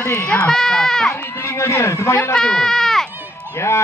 balik. Ah, cepat. Ha, tarik telinga dia sembahyang lagu. Cepat. Ya.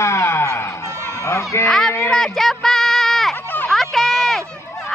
Okey. Amira cepat. Okey.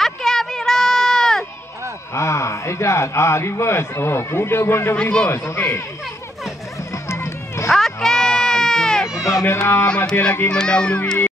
Okey Amira. Ha, Ejaz. Ha, reverse. Oh, kuda gondol reverse. Okey. Okey. Ha, kuda merah masih lagi mendahului.